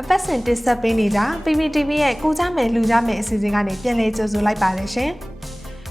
အပတ်စဉ်တင်ဆက်ပေးနေကြ PPTV ရဲ့ကူကြမယ်လူကြမယ်အစီအစဉ်ကနေပြန်လည်ကြိုဆိုလိုက်ပါတယ်ရှင်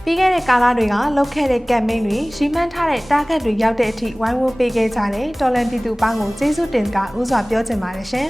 ပြီးခဲ့တဲ့ကာလတွေကလုပ်ခဲ့တဲ့ campaign တွေရီမှန်းထားတဲ့ target တွေရောက်တဲ့အထိဝိုင်းဝန်းပေးခဲ့ကြတဲ့တော်လန်ပြည်သူပေါင်းကိုကျေးဇူးတင်ကဥစွာပြောချင်ပါတယ်ရှင်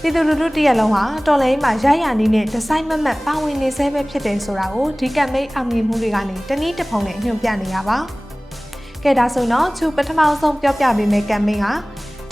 ပြည်သူလူထုတရက်လုံးဟာတော်လိုင်းမှာရရနီးနဲ့ဒီဇိုင်းမမတ်ပါဝင်နေဆဲပဲဖြစ်တယ်ဆိုတာကိုဒီ campaign အောင်မြင်မှုတွေကနေတနည်းတစ်ဖုံနဲ့ညွှန်ပြနေရပါကဲဒါဆိုတော့သူပထမဆုံးပြောပြပေးမယ့် campaign က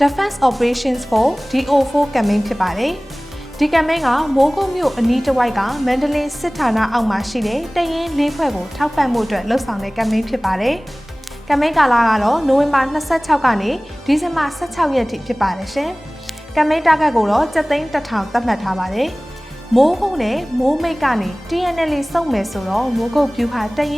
Defense Operations for DO4 campaign ဖြစ်ပါတယ်။ဒီ campaign ကမိုးကုတ်မြို့အနီးတစ်ဝိုက်ကမန္တလေးစစ်ဌာနအောက်မှာရှိတဲ့တရင်လေးဖွဲ့ကိုထောက်ပံ့မှုအတွက်လှုပ်ဆောင်တဲ့ campaign ဖြစ်ပါတယ်။ campaign ကာလကတော့နိုဝင်ဘာ26ကနေဒီဇင်ဘာ16ရက်ထိဖြစ်ပါတယ်ရှင်။ campaign target ကိုတော့7သိန်း1000သတ်မှတ်ထားပါတယ်။မိုးကုတ်နဲ့မိုးမိတ်ကနေ TNL စုံမယ်ဆိုတော့မိုးကုတ်ပြူဟာတရ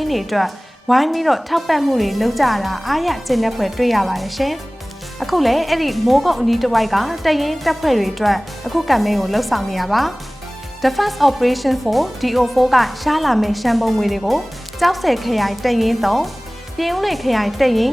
င်တွေအတွက်ဝိုင်းပြီးတော့ထောက်ပံ့မှုတွေလုပ်ကြတာအားရကျင့်တဲ့ဖွဲ့တွေ့ရပါတယ်ရှင်။ အခုလည်းအဲ့ဒီမိုးကုတ်အနီးတစ်ဝိုက်ကတရင်တပ်ဖွဲ့တွေအတွက်အခုကမ်ပိန်းကိုလှုပ်ဆောင်နေရပါ Defense Operation for DO4 ကရှားလာမယ့်ရှမ်းပုံငွေတွေကိုကြောက်စဲခရိုင်တရင်3ပြည်ဦးလေခရိုင်တရင်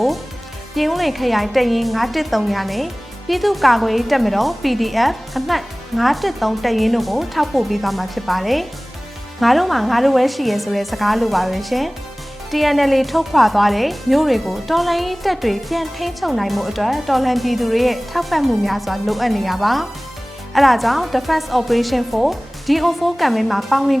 939ပြည်ဦးလေခရိုင်တရင်913နဲ့ပြည်သူ့ကာကွယ်ရေးတပ်မတော် PDF အမှတ်913တရင်တို့ကိုထောက်ပို့ပေးသွားမှာဖြစ်ပါတယ်။ငါတို့မှာငါတို့ဝဲရှိရဲဆိုတဲ့စကားလိုပါပဲရှင်။ TNL ထုတ်ခွာသွားတဲ့မြို့တွေကိုတော်လှန်ရေးတပ်တွေပြန်ထိန်းချုပ်နိုင်မှုအတွက်တော်လှန်ပြည်သူတွေရဲ့ထောက်ပံ့မှုများစွာလိုအပ်နေရပါ။အဲဒါကြောင့် Defense Operation for DO4 ကမ်ပိန်းမှာပါဝင်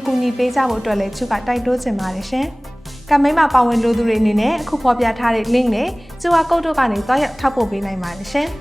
ကူညီပေးကြဖို့အတွက်လည်းသူကတိုက်တွန်းချင်ပါတယ်ရှင်။ကမ်ပိန်းမှာပါဝင်လိုသူတွေအနေနဲ့အခုဖော်ပြထားတဲ့ link နဲ့ကျူအာကုတ်တို့ကနေတွားရောက်ထောက်ပို့ပေးနိုင်ပါတယ်ရှင်။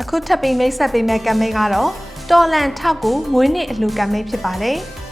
အခုထပ်ပြီးမိတ်ဆက်ပေးမယ့်ကမ်ပိန်းကတော့တော်လန်ထောက်ကူမွေးနေ့အလှူကမ်ပိန်းဖြစ်ပါတယ်။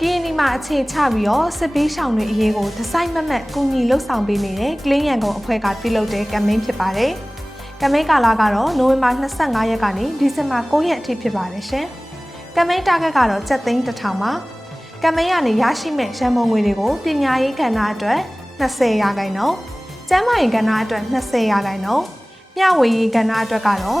ကင်းဒီမှာအခြေချပြီးတော့စစ်ပေးရှောင်တွေအရေးကိုဒီဇိုင်းမမတ်ကူညီလှုပ်ဆောင်ပေးနေတဲ့ကလင်းရန်ကုန်အဖွဲ့ကပြုလုပ်တဲ့ကမ်ပိန်းဖြစ်ပါတယ်။ကမ်ပိန်းကာလကတော့နိုဝင်ဘာ25ရက်ကနေဒီဇင်ဘာ9ရက်အထိဖြစ်ပါတယ်ရှင်။ကမ်ပိန်းတာဂက်ကတော့7သိန်း1000ပါ။ကမ်ပိန်းကနေရရှိမဲ့ရန်ပုံငွေတွေကိုပညာရေးကဏ္ဍအတွက်20ရာခိုင်နှုန်း၊ကျန်းမာရေးကဏ္ဍအတွက်20ရာခိုင်နှုန်း၊မျှဝေရေးကဏ္ဍအတွက်ကတော့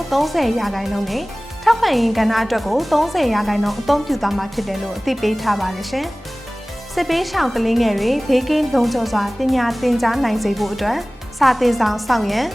30ရာခိုင်နှုန်းနဲ့ ထောက်ပံ့ရေးကဏ္ဍအတွက်ကို30ရာခိုင်နှုန်းအသုံးပြုသွားမှာဖြစ်တယ်လို့အသိပေးထားပါတယ်ရှင်။စစ်ပေးရှောင်ကလေးငယ်တွေဘေးကင်းလုံခြုံစွာပညာသင်ကြားနိုင်စေဖို့အတွက်စာသင်ဆောင်ဆောင်ရန်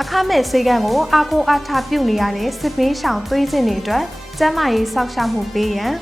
အခမဲ့ဆေးကန်းကိုအားကိုးအားထားပြုနေရတဲ့စစ်ပေးရှောင်သွေးစစ်တွေအတွက်ကျန်းမာရေးစောင့်ရှောက်မှုပေးရန်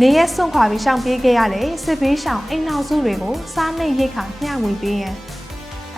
နေရက်စွန့်ခွာပြီးရှောင်ပြေးခဲ့ရတဲ့စစ်ပေးရှောင်အိမ်နောက်စုတွေကိုစားနှိပ်ရိတ်ခါမျှဝေပေးရန်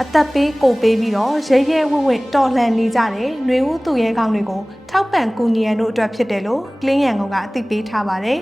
အသက်ပေးကိုပေးပြီးတော့ရဲရဲဝင့်ဝင့်တော်လှန်နေကြတဲ့ຫນွေဦးသူရဲကောင်းတွေကိုထောက်ပံ့ကူညီရန်တို့အတွက်ဖြစ်တယ်လို့ကလင်းရန်ကုန်ကအသိပေးထားပါတယ်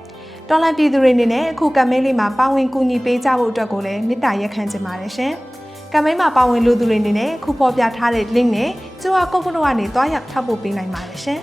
။တော်လှန်ပြည်သူတွေအနေနဲ့အခုကမ်ပိန်းလေးမှာပါဝင်ကူညီပေးကြဖို့အတွက်ကိုလည်းမေတ္တာရက်ခံချင်ပါတယ်ရှင်။ကမ်ပိန်းမှာပါဝင်လို့သူတွေအနေနဲ့ခုဖော်ပြထားတဲ့ link နဲ့ကျိုးအကုတ်ကုတ်ကနေတွားရောက်ထောက်ပို့ပေးနိုင်ပါတယ်ရှင်။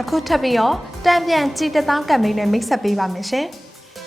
အခုထပ်ပြီးတော့တံပြန်ကြည်တသောင်းကမ်ပိန်းနဲ့မိတ်ဆက်ပေးပါမယ်ရှင်။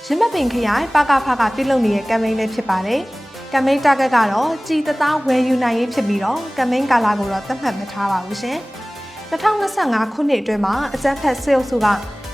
ရင်းမပင်ခရိုင်ပါကဖကပြုလုပ်နေတဲ့ကမ်ပိန်းလေးဖြစ်ပါတယ်။ကမ်ပိန်းတာဂက်ကတော့ကြည်တသားဝယ်ယူနိုင်ရေးဖြစ်ပြီးတော့ကမ်ပိန်းကာလာကိုတော့သတ်မှတ်မထားပါဘူးရှင်။2025ခုနှစ်အတွင်းမှာအကြမ်းဖက်စစ်အုပ်စုက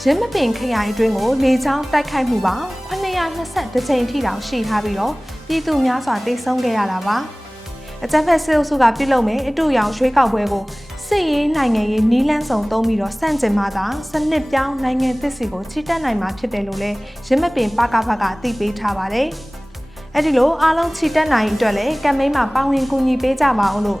ရင်းမပင်ခရိုင်အတွင်းကိုလေကြောင်းတိုက်ခိုက်မှုပေါင်း920ကြိမ်ထိတောင်ရှိထားပြီးတော့ပြည်သူများစွာတိတ်ဆုံးခဲ့ရတာပါ။အကြမ်းဖက်စစ်အုပ်စုကပြုလုပ်မဲ့အတူရောင်ရွှေးကောက်ပွဲကို စစ်ရေးနိုင်ငံရေးနီးလန်းဆောင်သုံးပြီးတော့စန့်ကျင်မှသာစနစ်ပြောင်းနိုင်ငံသစ်စီကိုချီတက်နိုင်မှာဖြစ်တယ်လို့လည်းရင်းမပင်ပကဖကအသိပေးထားပါတယ်။အဲ့ဒီလိုအားလုံးချီတက်နိုင်အတွက်လည်းကမ်ပိန်းမှာပါဝင်ကူညီပေးကြပါအောင်လို့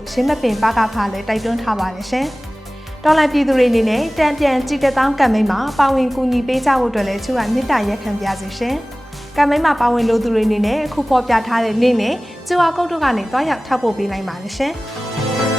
ရင်းမပင်ပကဖလည်းတိုက်တွန်းထားပါတယ်ရှင်။တော်လိုင်းပြည်သူတွေအနေနဲ့တန်ပြန်ကြည်တက်တောင်းကမ်ပိန်းမှာပါဝင်ကူညီပေးကြဖို့အတွက်လည်းသူကမေတ္တာရက်ခံပြစီရှင်။ကမ်ပိန်းမှာပါဝင်လို့သူတွေအနေနဲ့အခုဖော်ပြထားတဲ့ link နဲ့ကျူအာကုတ်တို့ကနေတွားရောက်ထောက်ပို့ပေးနိုင်ပါတယ်ရှင်။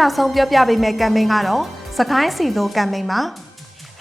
နောက်ဆုံးပြောပြပေးမယ့်ကမ်ပိန်းကတော့စကိုင်းစီတိုကမ်ပိန်းပါ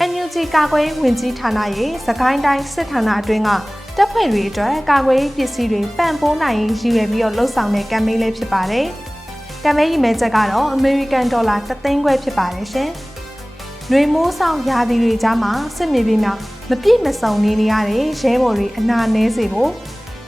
NUG ကာကွယ်ဝင်ကြီးဌာနရဲ့စကိုင်းတိုင်းစစ်ဌာနအတွင်းကတပ်ဖွဲ့တွေအတွက်ကာကွယ်ရေးပစ္စည်းတွေပံ့ပိုးနိုင်ရည်ရွယ်ပြီးတော့လှုပ်ဆောင်တဲ့ကမ်ပိန်းလေးဖြစ်ပါတယ်။ကမ်ပိန်းရည်မဲချက်ကတော့ American Dollar 3သိန်းခွဲဖြစ်ပါတယ်ရှင်။ຫນွေမိုးဆောင်ရာသီတွေကြားမှာစစ်မြေပြင်မှာမပြည့်မစုံနေနေရတဲ့ရဲဘော်တွေအနာနဲစေဖို့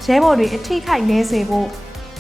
ရဲဘော်တွေအထိခိုက်နဲစေဖို့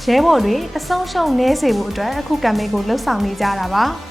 ရဲဘော်တွေအဆုံးရှုံးနဲစေဖို့အတွက်အခုကမ်ပိန်းကိုလှုပ်ဆောင်နေကြတာပါ။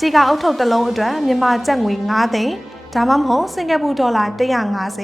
ကြေကအုတ်ထုတ်တစ်လုံးအတွက်မြန်မာကျပ်ငွေ9သိန်းဒါမှမဟုတ်စင်ကာပူဒေါ်လာ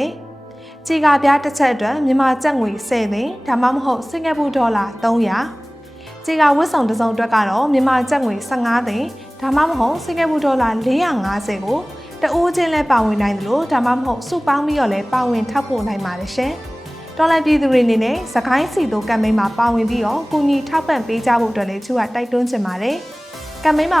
150ကြေကပြားတစ်ချက်အတွက်မြန်မာကျပ်ငွေ10သိန်းဒါမှမဟုတ်စင်ကာပူဒေါ်လာ300ကြေကဝတ်ဆောင်တစ်စုံအတွက်ကတော့မြန်မာကျပ်ငွေ15သိန်းဒါမှမဟုတ်စင်ကာပူဒေါ်လာ450ကိုတအိုးချင်းလဲပါဝင်နိုင်တယ်လို့ဒါမှမဟုတ်စုပေါင်းပြီးတော့လဲပါဝင်ထောက်ပို့နိုင်ပါတယ်ရှင်။ တော်လန်ပြည်သူတွေအနေနဲ့စကိုင်းစီတို့ကမ်ပိန်းမှာပါဝင်ပြီးတော့ကူညီထောက်ပံ့ပေးကြဖို့အတွက်လည်းသူကတိုက်တွန်းချင်ပါတယ်။ကမ်ပိန်းမှာ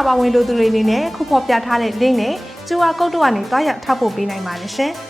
ပါဝင်လို့သူတွေအနေနဲ့ခုဖော်ပြထားတဲ့ link နဲ့ကျူအာကုတ်တို့ကနေတွားရောက်ထောက်ပို့ပေးနိုင်ပါတယ်ရှင်။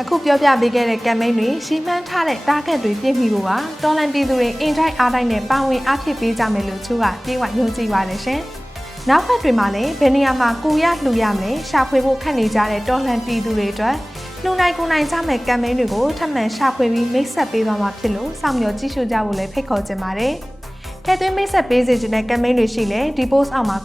အခုပြောပြပေးခဲ့တဲ့ကမ်ပိန်းတွေရှီမှန်းထားတဲ့ target တွေပြည့်မီဖို့ပါတော်လန်ပြည်သူတွေအင်တိုင်းအားတိုင်းနဲ့ပါဝင်အားဖြစ်ပေးကြမယ်လို့သူကပြေဝယုံကြည်ပါတယ်ရှင်။ နောက်ဖက်တွေမှာလည်းဘယ်နေရာမှာကိုရလှူရမလဲရှာဖွေဖို့ခက်နေကြတဲ့တော်လှန်ပြည်သူတွေအတွက်လှူနိုင်ကိုနိုင်ကြမဲ့ကမ်ပိန်းတွေကိုထပ်မံရှာဖွေပြီးမိတ်ဆက်ပေးသွားမှာဖြစ်လို့စောင့်မျှော်ကြည့်ရှုကြဖို့လည်းဖိတ်ခေါ်ချင်ပါတယ်။ထည့်သွင်းမိတ်ဆက်ပေးစေချင်တဲ့ကမ်ပိန်းတွေရှိလဲဒီ post အောက်မှာ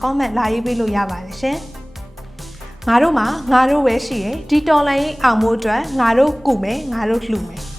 comment လာရေးပေးလို့ရပါတယ်ရှင်။ငါတို့မှာငါတို့ပဲရှိရယ်ဒီတော်လိုင်းအောင်မှုအတွက်ငါတို့ကုမယ်ငါတို့လှူမယ်